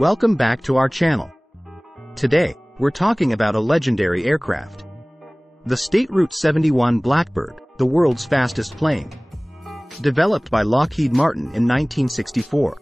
Welcome back to our channel. Today, we're talking about a legendary aircraft. The State Route 71 Blackbird, the world's fastest plane. Developed by Lockheed Martin in 1964.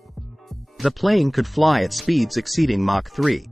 The plane could fly at speeds exceeding Mach 3.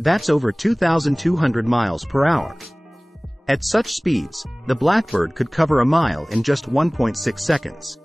That's over 2,200 miles per hour. At such speeds, the Blackbird could cover a mile in just 1.6 seconds.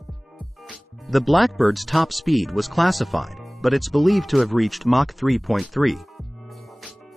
The Blackbird's top speed was classified, but it's believed to have reached Mach 3.3.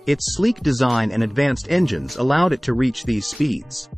Its sleek design and advanced engines allowed it to reach these speeds.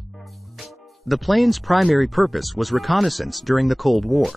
The plane's primary purpose was reconnaissance during the Cold War.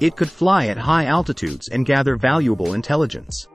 It could fly at high altitudes and gather valuable intelligence.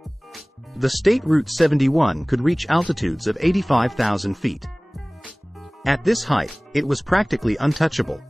The State Route 71 could reach altitudes of 85,000 feet. At this height, it was practically untouchable.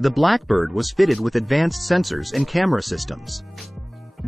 The Blackbird was fitted with advanced sensors and camera systems.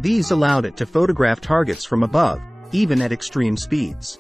These allowed it to photograph targets from above, even at extreme speeds.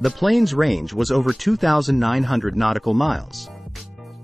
The plane's range was over 2,900 nautical miles.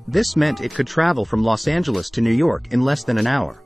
This meant it could travel from Los Angeles to New York in less than an hour.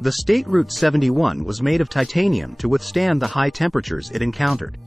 The State Route 71 was made of titanium to withstand the high temperatures it encountered.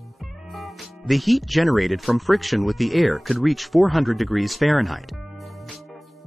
The heat generated from friction with the air could reach 400 degrees Fahrenheit.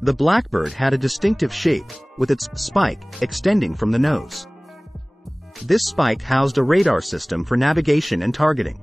The Blackbird had a distinctive shape, with its spike extending from the nose. This spike housed a radar system for navigation and targeting.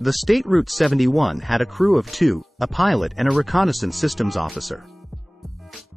The State Route 71 had a crew of two, a pilot and a reconnaissance systems officer.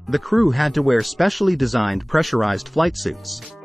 The crew had to wear specially designed pressurized flight suits.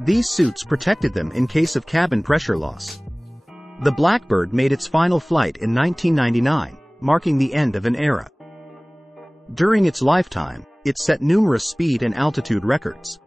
These suits protected them in case of cabin pressure loss. The Blackbird made its final flight in 1999, marking the end of an era. During its lifetime, it set numerous speed and altitude records.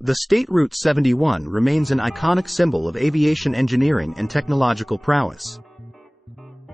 The State Route 71 remains an iconic symbol of aviation engineering and technological prowess.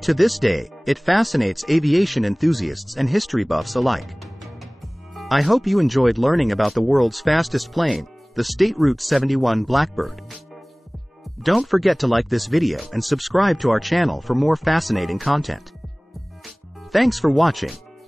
To this day, it fascinates aviation enthusiasts and history buffs alike. I hope you enjoyed learning about the world's fastest plane, the State Route 71 Blackbird. Don't forget to like this video and subscribe to our channel for more fascinating content. Thanks for watching